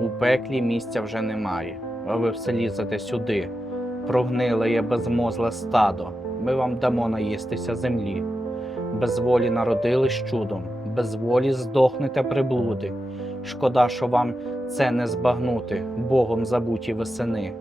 У пеклі місця вже немає, а ви все лізете сюди. Прогниле є безмозле стадо, ми вам дамо наїстися землі. Без волі народились чудом, без волі здохнете приблуди. Шкода, що вам це не збагнути, Богом забуті ви сини.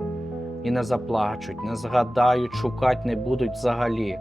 І не заплачуть, не згадають, шукать не будуть взагалі.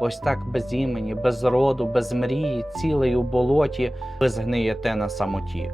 Ось так без імені, без роду, без мрії, цілий у болоті, ви згниєте на самоті.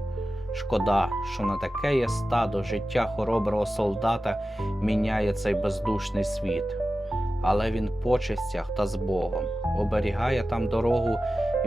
Шкода, що на таке є стадо життя хороброго солдата міняє цей бездушний світ. Але він в почестях та з Богом оберігає там дорогу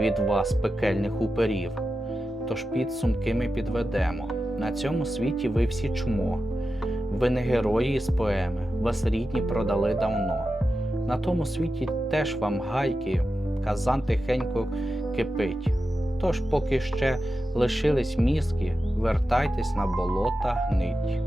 від вас, пекельних уперів. Тож підсумки ми підведемо. На цьому світі ви всі чмо. Ви не герої із поеми, вас рідні продали давно. На тому світі теж вам гайки, казан тихенько кипить. Тож, поки ще лишились мізки, вертайтесь на болота гнить.